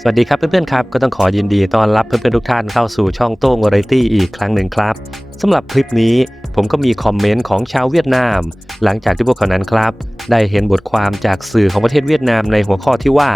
สวัสดีครับเพื่อนๆครับก็ต้องขอยินดีต้อนรับเพื่อนๆทุกท่านเข้าสู่ช่องโต้งวาไรตี้อีกครั้งหนึ่งครับสำหรับคลิปนี้ผมก็มีคอมเมนต์ของชาวเวียดนาม หลังจากที่พวกเขานั้นครับ ได้เห็นบทความจากสื่อของประเทศเวียดนามในหัวข้อที่ว่า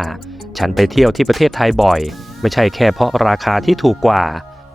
ฉันไปเที่ยวที่ประเทศไทยบ่อย ไม่ใช่แค่เพราะราคาที่ถูกกว่า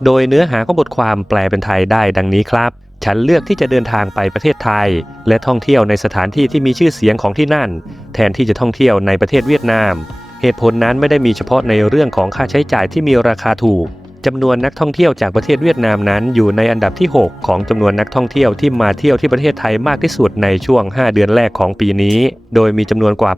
โดยเนื้อหาของบทความแปลเป็นไทยได้ดังนี้ครับ ฉันเลือกที่จะเดินทางไปประเทศไทย และท่องเที่ยวในสถานที่ที่มีชื่อเสียงของที่นั่น แทนที่จะท่องเที่ยวในประเทศเวียดนาม เหตุผลนั้นไม่ได้มีเฉพาะในเรื่องของค่าใช้จ่ายที่มีราคาถูกจำนวนนักท่องเที่ยวจากประเทศเวียดนามนั้นอยู่ในอันดับที่ 6 ของจำนวนนักท่องเที่ยวที่มาเที่ยวที่ประเทศไทยมากที่สุดในช่วง 5 เดือนแรกของปีนี้ โดยมีจำนวนกว่า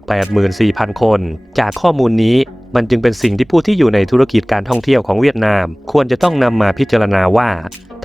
84,000 คน จากข้อมูลนี้มันจึงเป็นสิ่งที่ผู้ที่อยู่ในธุรกิจการท่องเที่ยวของเวียดนาม ควรจะต้องนำมาพิจารณาว่า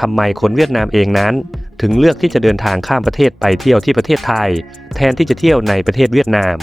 ทำไมคนเวียดนามเองนั้น ถึงเลือกที่จะเดินทางข้ามประเทศไปเที่ยวที่ประเทศไทย แทนที่จะเที่ยวในประเทศเวียดนาม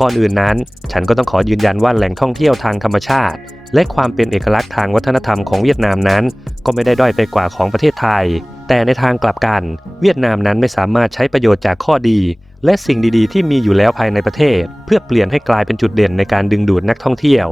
ก่อนอื่นนั้น ฉันก็ต้องขอยืนยันว่าแหล่งท่องเที่ยวทางธรรมชาติ และความเป็นเอกลักษณ์ทางวัฒนธรรมของเวียดนามนั้น ก็ไม่ได้ด้อยไปกว่าของประเทศไทย แต่ในทางกลับกัน เวียดนามนั้นไม่สามารถใช้ประโยชน์จากข้อดี และสิ่งดีๆ ที่มีอยู่แล้วภายในประเทศ เพื่อเปลี่ยนให้กลายเป็นจุดเด่นในการดึงดูดนักท่องเที่ยว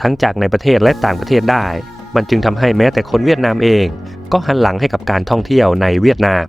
ทั้งจากในประเทศและต่างประเทศได้ มันจึงทำให้แม้แต่คนเวียดนามเอง ก็หันหลังให้กับการท่องเที่ยวในเวียดนาม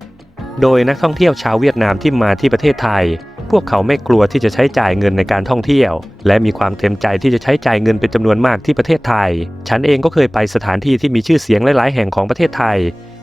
โดยนักท่องเที่ยวชาวเวียดนามที่มาที่ประเทศไทย พวกเขาไม่กลัวที่จะใช้จ่ายเงินในการท่องเที่ยว และมีความเต็มใจที่จะใช้จ่ายเงินเป็นจำนวนมากที่ประเทศไทย ฉันเองก็เคยไปสถานที่ที่มีชื่อเสียงหลาย ๆ แห่งของประเทศไทย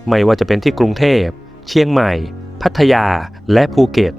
ไม่ว่าจะเป็นที่กรุงเทพ เชียงใหม่ พัทยา และภูเก็ต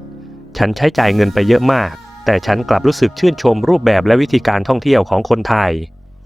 ฉันใช้จ่ายเงินไปเยอะมาก แต่ฉันกลับรู้สึกชื่นชมรูปแบบและวิธีการท่องเที่ยวของคนไทย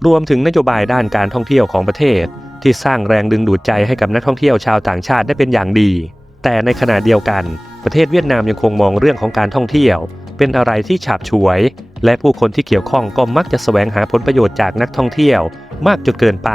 รวมถึงนโยบายด้านการท่องเที่ยวของประเทศ ที่สร้างแรงดึงดูดใจให้กับนักท่องเที่ยวชาวต่างชาติได้เป็นอย่างดี แต่ในขณะเดียวกัน ประเทศเวียดนามยังคงมองเรื่องของการท่องเที่ยว เป็นอะไรที่ฉาบฉวย และผู้คนที่เกี่ยวข้องก็มักจะแสวงหาผลประโยชน์จากนักท่องเที่ยว มากจนเกินไป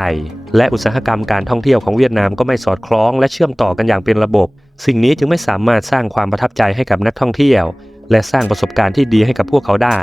และอุตสาหกรรมการท่องเที่ยวของเวียดนามก็ไม่สอดคล้อง และเชื่อมต่อกันอย่างเป็นระบบ สิ่งนี้จึงไม่สามารถสร้างความประทับใจให้กับนักท่องเที่ยว และสร้างประสบการณ์ที่ดีให้กับพวกเขาได้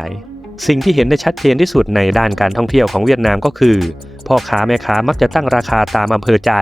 สิ่งที่เห็นได้ชัดเจนที่สุดในด้านการท่องเที่ยวของเวียดนามก็คือ พ่อค้าแม่ค้ามักจะตั้งราคาตามอำเภอใจ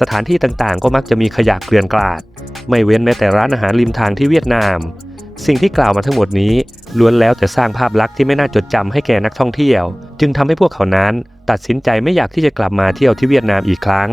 สถานที่ต่างๆ ก็มักจะมีขยะเกลื่อนกลาด ไม่เว้นแม้แต่ร้านอาหารริมทางที่เวียดนาม สิ่งที่กล่าวมาทั้งหมดนี้ล้วนแล้วแต่สร้างภาพลักษณ์ที่ไม่น่าจดจำให้แก่นักท่องเที่ยว จึงทำให้พวกเขานั้น ตัดสินใจไม่อยากที่จะกลับมาเที่ยวที่เวียดนามอีกครั้ง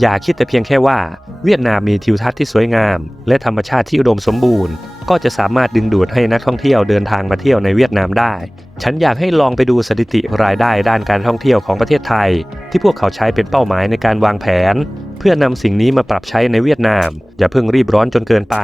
อย่าคิดแต่เพียงแค่ว่าเวียดนามมีทิวทัศน์ที่สวยงาม และธรรมชาติที่อุดมสมบูรณ์ ก็จะสามารถดึงดูดให้นักท่องเที่ยวเดินทางมาเที่ยวในเวียดนามได้ ฉันอยากให้ลองไปดูสถิติรายได้ด้านการท่องเที่ยวของประเทศไทย ที่พวกเขาใช้เป็นเป้าหมายในการวางแผน เพื่อนำสิ่งนี้มาปรับใช้ในเวียดนาม อย่าเพิ่งรีบร้อนจนเกินไป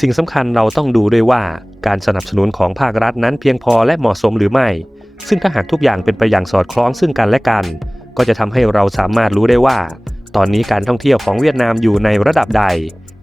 สิ่งสำคัญเราต้องดูด้วยว่า การสนับสนุนของภาครัฐนั้นเพียงพอและเหมาะสมหรือไม่ ซึ่งถ้าหากทุกอย่างเป็นไปอย่างสอดคล้องซึ่งกันและกัน ก็จะทำให้เราสามารถรู้ได้ว่า ตอนนี้การท่องเที่ยวของเวียดนามอยู่ในระดับใด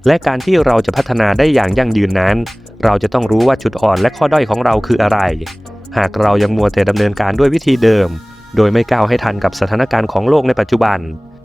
และการที่เราจะพัฒนาได้อย่างยั่งยืนนั้น เราจะต้องรู้ว่าจุดอ่อนและข้อด้อยของเราคืออะไร หากเรายังมัวแต่ดำเนินการด้วยวิธีเดิม โดยไม่ก้าวให้ทันกับสถานการณ์ของโลกในปัจจุบัน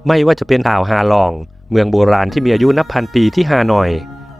ไม่ว่าจะเป็นอ่าวฮาลอง เมืองโบราณที่มีอายุนับพันปีที่ฮานอย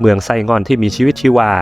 เมืองไซงอนที่มีชีวิตชีวา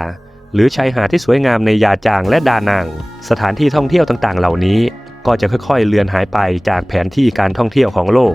หรือชายหาดที่สวยงามในยาจางและดานัง สถานที่ท่องเที่ยวต่างๆ เหล่านี้ ก็จะค่อยๆ เลือนหายไปจากแผนที่การท่องเที่ยวของโลก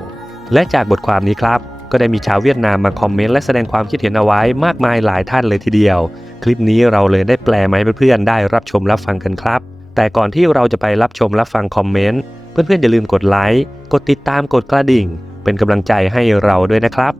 และจากบทความนี้ครับ ก็ได้มีชาวเวียดนามมาคอมเมนต์และแสดงความคิดเห็นเอาไว้มากมายหลายท่านเลยทีเดียว คลิปนี้เราเลยได้แปลมาให้เพื่อนๆได้รับชมรับฟังกันครับ แต่ก่อนที่เราจะไปรับชมรับฟังคอมเมนต์เพื่อนๆอย่าลืมกดไลค์กดติดตามกดกระดิ่ง เป็นกำลังใจให้เราด้วยนะครับ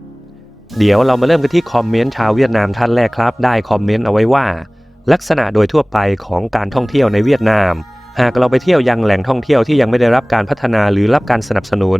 เดี๋ยวเรามาเริ่มกันที่คอมเมนต์ชาวเวียดนามท่านแรกครับ ได้คอมเมนต์เอาไว้ว่า ลักษณะโดยทั่วไปของการท่องเที่ยวในเวียดนาม หากเราไปเที่ยวยังแหล่งท่องเที่ยวที่ยังไม่ได้รับการพัฒนาหรือรับการสนับสนุน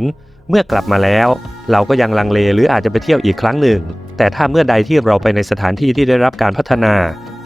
เมื่อกลับมาแล้ว เราก็ยังลังเลหรืออาจจะไปเที่ยวอีกครั้งหนึ่ง แต่ถ้าเมื่อใดที่เราไปในสถานที่ที่ได้รับการพัฒนา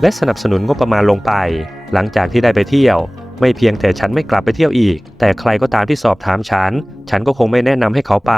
และสนับสนุนงบประมาณลงไป หลังจากที่ได้ไปเที่ยว ไม่เพียงแต่ฉันไม่กลับไปเที่ยวอีก แต่ใครก็ตามที่สอบถามฉัน ฉันก็คงไม่แนะนำให้เขาไป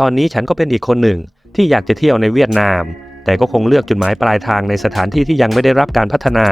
ตอนนี้ฉันก็เป็นอีกคนหนึ่งที่อยากจะเที่ยวในเวียดนาม แต่ก็คงเลือกจุดหมายปลายทางในสถานที่ที่ยังไม่ได้รับการพัฒนา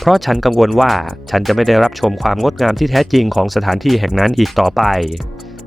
เพราะฉันกังวลว่าฉันจะไม่ได้รับชมความงดงามที่แท้จริงของสถานที่แห่งนั้นอีกต่อไป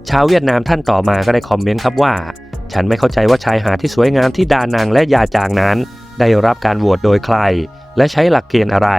ชาวเวียดนามท่านต่อมาก็ได้คอมเมนต์ครับว่า ฉันไม่เข้าใจว่าชายหาดที่สวยงามที่ดานังและยาจางนั้น ได้รับการโหวตโดยใคร และใช้หลักเกณฑ์อะไร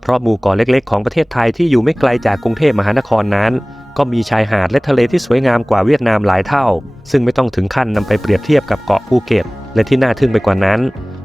เพราะหมู่เกาะเล็ก ๆ ของประเทศไทยที่อยู่ไม่ไกลจากกรุงเทพมหานครนั้น ก็มีชายหาดและทะเลที่สวยงามกว่าเวียดนามหลายเท่า ซึ่งไม่ต้องถึงขั้นนำไปเปรียบเทียบกับเกาะภูเก็ต และที่น่าทึ่งไปกว่านั้น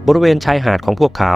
บริเวณชายหาดของพวกเขา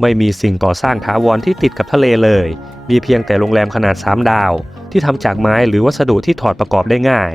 ไม่มีสิ่งก่อสร้างถาวรที่ติดกับทะเลเลย มีเพียงแต่โรงแรมขนาด 3 ดาว ที่ทำจากไม้หรือวัสดุที่ถอดประกอบได้ง่าย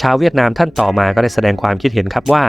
ชาวเวียดนามท่านต่อมาก็ได้แสดงความคิดเห็นครับว่า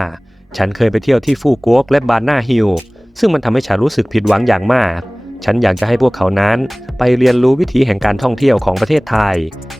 ฉันเคยไปเที่ยวที่ฟูกวกและบานนาฮิลซึ่งมันทำให้ฉันรู้สึกผิดหวังอย่างมากฉันอยากจะให้พวกเขานั้น ไปเรียนรู้วิถีแห่งการท่องเที่ยวของประเทศไทย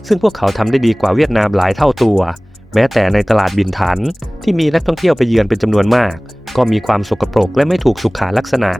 ซึ่งพวกเขาทำได้ดีกว่าเวียดนามหลายเท่าตัว แม้แต่ในตลาดบินถันที่มีนักท่องเที่ยวไปเยือนเป็นจำนวนมาก ก็มีความสกปรกและไม่ถูกสุขาลักษณะ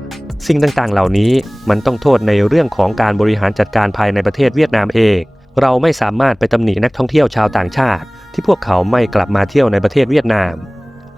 สิ่งต่างๆ เหล่านี้มันต้องโทษในเรื่องของการบริหารจัดการภายในประเทศเวียดนามเอง เราไม่สามารถไปตำหนินักท่องเที่ยวชาวต่างชาติ ที่พวกเขาไม่กลับมาเที่ยวในประเทศเวียดนาม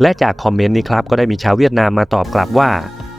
และจากคอมเมนต์นี้ครับก็ได้มีชาวเวียดนามมาตอบกลับว่า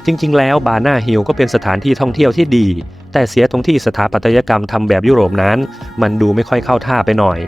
จริง ๆ แล้วบาน่าฮิลก็เป็นสถานที่ท่องเที่ยวที่ดี แต่เสียตรงที่สถาปัตยกรรมทำแบบยุโรปนั้น มันดูไม่ค่อยเข้าท่าไปหน่อย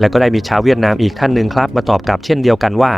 และก็ได้มีชาวเวียดนามอีกท่านหนึ่งครับ มาตอบกลับเช่นเดียวกันว่า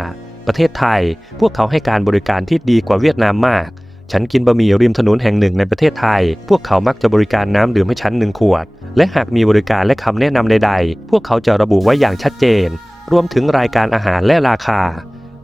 ประเทศไทย พวกเขาให้การบริการที่ดีกว่าเวียดนามมาก ฉันกินบะหมี่ริมถนนแห่งหนึ่งในประเทศไทย พวกเขามักจะบริการน้ำดื่มให้ฉันหนึ่งขวด และหากมีบริการและคำแนะนำใดๆ พวกเขาจะระบุไว้อย่างชัดเจน รวมถึงรายการอาหารและราคา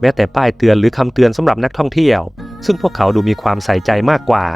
แม้แต่ป้ายเตือนหรือคำเตือนสำหรับนักท่องเที่ยว ซึ่งพวกเขาดูมีความใส่ใจมากกว่า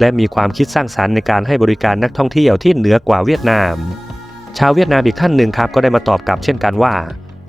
และมีความคิดสร้างสรรค์ในการให้บริการนักท่องเที่ยวที่เหนือกว่าเวียดนาม ชาวเวียดนามอีกท่านหนึ่งครับก็ได้มาตอบกลับเช่นกันว่า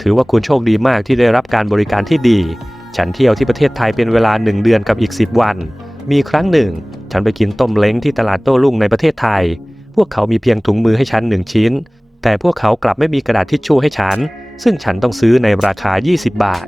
ถือว่าคุณโชคดีมากที่ได้รับการบริการที่ดี ฉันเที่ยวที่ประเทศไทยเป็นเวลา 1 เดือนกับอีก 10 วัน มีครั้งหนึ่ง ฉันไปกินต้มเล้งที่ตลาดโต้รุ่งในประเทศไทย พวกเขามีเพียงถุงมือให้ฉันหนึ่งชิ้น แต่พวกเขากลับไม่มีกระดาษทิชชู่ให้ฉัน ซึ่งฉันต้องซื้อในราคา 20 บาท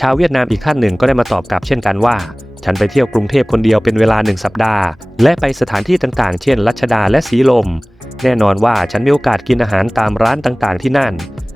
ชาวเวียดนามอีกท่านหนึ่งก็ได้มาตอบกลับเช่นกันว่าฉันไปเที่ยวกรุงเทพคนเดียวเป็นเวลาหนึ่งสัปดาห์ และไปสถานที่ต่างๆ เช่น รัชดาและสีลม แน่นอนว่าฉันมีโอกาสกินอาหารตามร้านต่างๆ ที่นั่น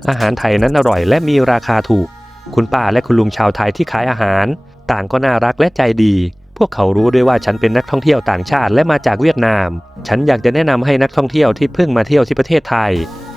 อาหารไทยนั้นอร่อยและมีราคาถูก คุณป้าและคุณลุงชาวไทยที่ขายอาหาร ต่างก็น่ารักและใจดี พวกเขารู้ด้วยว่าฉันเป็นนักท่องเที่ยวต่างชาติและมาจากเวียดนาม ฉันอยากจะแนะนำให้นักท่องเที่ยวที่เพิ่งมาเที่ยวที่ประเทศไทย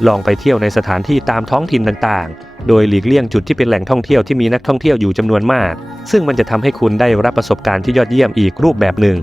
ลองไปเที่ยวในสถานที่ตามท้องถิ่นต่างๆ โดยหลีกเลี่ยงจุดที่เป็นแหล่งท่องเที่ยวที่มีนักท่องเที่ยวอยู่จำนวนมาก ซึ่งมันจะทำให้คุณได้รับประสบการณ์ที่ยอดเยี่ยมอีกรูปแบบหนึ่ง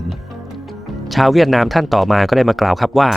ชาวเวียดนามท่านต่อมาก็ได้มากล่าวครับว่า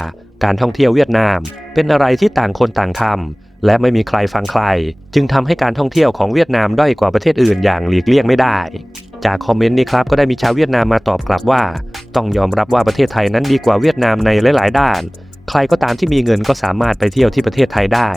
การท่องเที่ยวเวียดนาม เป็นอะไรที่ต่างคนต่างทำและไม่มีใครฟังใคร จึงทำให้การท่องเที่ยวของเวียดนามด้อยกว่าประเทศอื่นอย่างหลีกเลี่ยงไม่ได้ จากคอมเมนต์นี้ครับก็ได้มีชาวเวียดนามมาตอบกลับว่า ต้องยอมรับว่าประเทศไทยนั้นดีกว่าเวียดนามในหลาย ๆ ด้าน ใครก็ตามที่มีเงินก็สามารถไปเที่ยวที่ประเทศไทยได้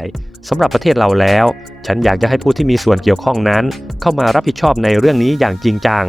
สำหรับประเทศเราแล้ว ฉันอยากจะให้ผู้ที่มีส่วนเกี่ยวข้องนั้น เข้ามารับผิดชอบในเรื่องนี้อย่างจริงจัง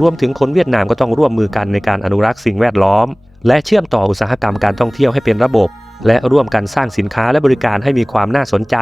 รวมถึงคนเวียดนามก็ต้องร่วมมือกันในการอนุรักษ์สิ่งแวดล้อม และเชื่อมต่ออุตสาหกรรมการท่องเที่ยวให้เป็นระบบ และร่วมกันสร้างสินค้าและบริการให้มีความน่าสนใจ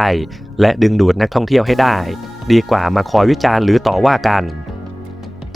และดึงดูดนักท่องเที่ยวให้ได้ ดีกว่ามาคอยวิจารณ์หรือต่อว่ากัน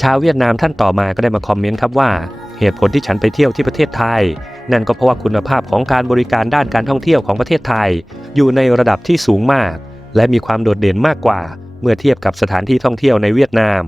ชาวเวียดนามท่านต่อมาก็ได้มาคอมเมนต์ครับว่าเหตุผลที่ฉันไปเที่ยวที่ประเทศไทย นั่นก็เพราะว่าคุณภาพของการบริการด้านการท่องเที่ยวของประเทศไทย อยู่ในระดับที่สูงมาก และมีความโดดเด่นมากกว่า เมื่อเทียบกับสถานที่ท่องเที่ยวในเวียดนาม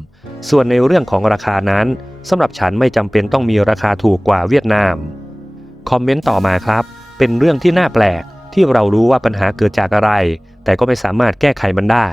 ส่วนในเรื่องของราคานั้น สำหรับฉันไม่จำเป็นต้องมีราคาถูกกว่าเวียดนาม คอมเมนต์ต่อมาครับ เป็นเรื่องที่น่าแปลกที่เรารู้ว่าปัญหาเกิดจากอะไร แต่ก็ไม่สามารถแก้ไขมันได้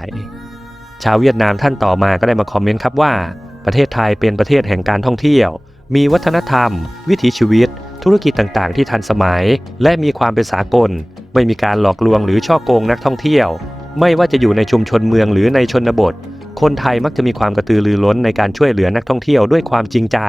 ชาวเวียดนามท่านต่อมาก็ได้มาคอมเมนต์ครับว่า ประเทศไทยเป็นประเทศแห่งการท่องเที่ยว มีวัฒนธรรม วิถีชีวิต ธุรกิจต่างๆ ที่ทันสมัย และมีความเป็นสากล ไม่มีการหลอกลวงหรือช่อโกงนักท่องเที่ยว ไม่ว่าจะอยู่ในชุมชนเมืองหรือในชนบท คนไทยมักจะมีความกระตือรือร้นในการช่วยเหลือนักท่องเที่ยวด้วยความจริงใจ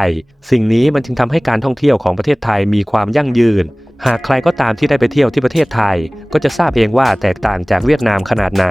สิ่งนี้มันจึงทำให้การท่องเที่ยวของประเทศไทยมีความยั่งยืน หากใครก็ตามที่ได้ไปเที่ยวที่ประเทศไทย ก็จะทราบเองว่าแตกต่างจากเวียดนามขนาดไหน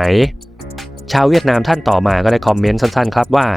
ชาวเวียดนามท่านต่อมาก็ได้คอมเมนต์สั้นๆ ครับว่า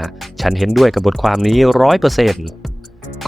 ฉันเห็นด้วยกับบทความนี้ร้อยเปอร์เซ็นต์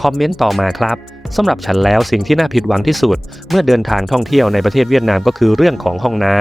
คอมเมนต์ต่อมาครับสำหรับฉันแล้วสิ่งที่น่าผิดหวังที่สุด เมื่อเดินทางท่องเที่ยวในประเทศเวียดนามก็คือเรื่องของห้องน้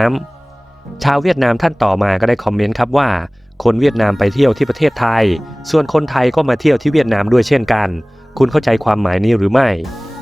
ำชาวเวียดนามท่านต่อมาก็ได้คอมเมนต์ครับว่า คนเวียดนามไปเที่ยวที่ประเทศไทย ส่วนคนไทยก็มาเที่ยวที่เวียดนามด้วยเช่นกัน คุณเข้าใจความหมายนี้หรือไม่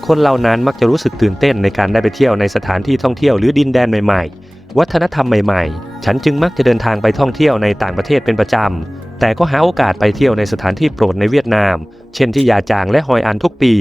คนเหล่านั้นมักจะรู้สึกตื่นเต้นในการได้ไปเที่ยวในสถานที่ท่องเที่ยวหรือดินแดนใหม่ๆ วัฒนธรรมใหม่ๆ ฉันจึงมักจะเดินทางไปท่องเที่ยวในต่างประเทศเป็นประจำ แต่ก็หาโอกาสไปเที่ยวในสถานที่โปรดในเวียดนาม เช่นที่ยาจางและฮอยอันทุกปี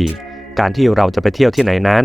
การที่เราจะไปเที่ยวที่ไหนนั้น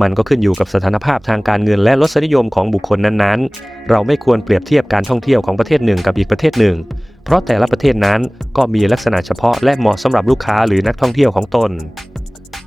มันก็ขึ้นอยู่กับสถานภาพทางการเงินและรสนิยมของบุคคลนั้นๆ เราไม่ควรเปรียบเทียบการท่องเที่ยวของประเทศหนึ่งกับอีกประเทศหนึ่ง เพราะแต่ละประเทศนั้นก็มีลักษณะเฉพาะและเหมาะสำหรับลูกค้าหรือนักท่องเที่ยวของตน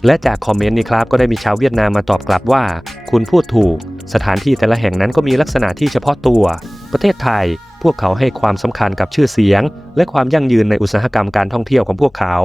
และจากคอมเมนต์นี้ครับก็ได้มีชาวเวียดนามมาตอบกลับว่า คุณพูดถูก สถานที่แต่ละแห่งนั้นก็มีลักษณะที่เฉพาะตัว ประเทศไทย พวกเขาให้ความสำคัญกับชื่อเสียง และความยั่งยืนในอุตสาหกรรมการท่องเที่ยวของพวกเขา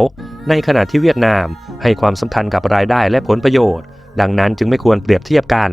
ในขณะที่เวียดนาม ให้ความสำคัญกับรายได้และผลประโยชน์ ดังนั้นจึงไม่ควรเปรียบเทียบกัน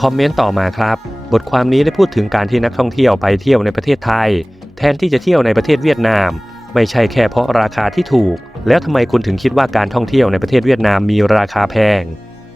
คอมเมนต์ต่อมาครับ บทความนี้ได้พูดถึงการที่นักท่องเที่ยวไปเที่ยวในประเทศไทย แทนที่จะเที่ยวในประเทศเวียดนาม ไม่ใช่แค่เพราะราคาที่ถูก แล้วทำไมคุณถึงคิดว่าการท่องเที่ยวในประเทศเวียดนามมีราคาแพง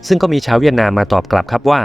ซึ่งก็มีชาวเวียดนามมาตอบกลับครับว่า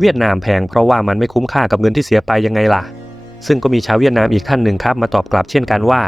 เวียดนามแพงเพราะว่ามันไม่คุ้มค่ากับเงินที่เสียไปยังไงล่ะ ซึ่งก็มีชาวเวียดนามอีกท่านหนึ่งครับมาตอบกลับเช่นกันว่า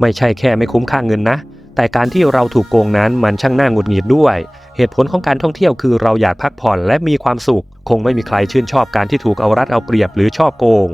ไม่ใช่แค่ไม่คุ้มค่าเงินนะ แต่การที่เราถูกโกงนั้นมันช่างน่าหงุดหงิดด้วย เหตุผลของการท่องเที่ยวคือเราอยากพักผ่อนและมีความสุข คงไม่มีใครชื่นชอบการที่ถูกเอารัดเอาเปรียบหรือชอบโกง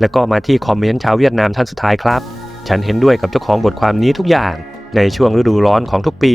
แล้วก็มาที่คอมเมนต์ชาวเวียดนามท่านสุดท้ายครับ ฉันเห็นด้วยกับเจ้าของบทความนี้ทุกอย่าง ในช่วงฤดูร้อนของทุกปี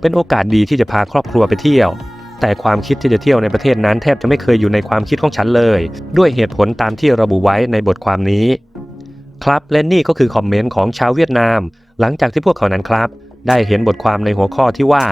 เป็นโอกาสดีที่จะพาครอบครัวไปเที่ยว แต่ความคิดที่จะเที่ยวในประเทศนั้นแทบจะไม่เคยอยู่ในความคิดของฉันเลย ด้วยเหตุผลตามที่ระบุไว้ในบทความนี้ ครับและนี่ก็คือคอมเมนต์ของชาวเวียดนาม หลังจากที่พวกเขานั้นครับ ได้เห็นบทความในหัวข้อที่ว่า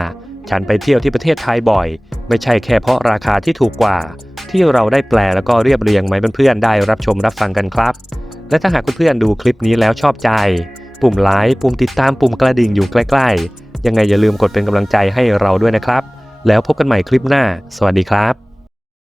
ฉันไปเที่ยวที่ประเทศไทยบ่อย ไม่ใช่แค่เพราะราคาที่ถูกกว่า ที่เราได้แปลแล้วก็เรียบเรียงไหมเพื่อนๆได้รับชมรับฟังกันครับ และถ้าหากเพื่อนๆดูคลิปนี้แล้วชอบใจ ปุ่มไลค์ปุ่มติดตามปุ่มกระดิ่งอยู่ใกล้ๆ ยังไงอย่าลืมกดเป็นกำลังใจให้เราด้วยนะครับ แล้วพบกันใหม่คลิปหน้า สวัสดีครับ